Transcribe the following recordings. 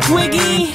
Twiggy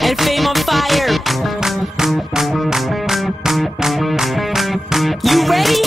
and Fame on Fire. You ready?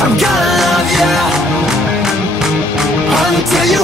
I'm gonna love you until you.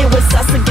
It was us again.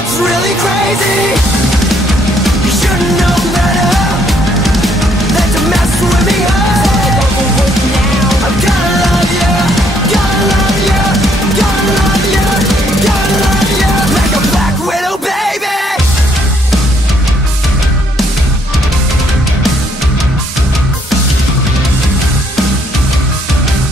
what's really crazy.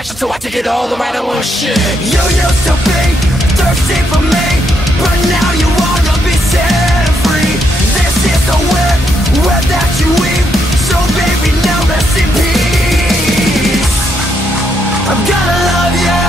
attraction, so I take it all the around I want shit. You used to be thirsty for me, but now you wanna be set free. This is the web, web that you weave. So baby, now rest in peace. I'm gonna love ya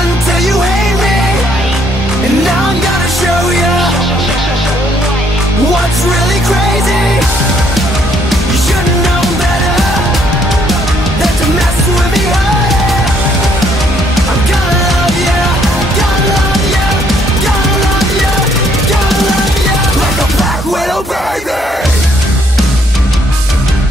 until you hate me, and now I'm gonna show.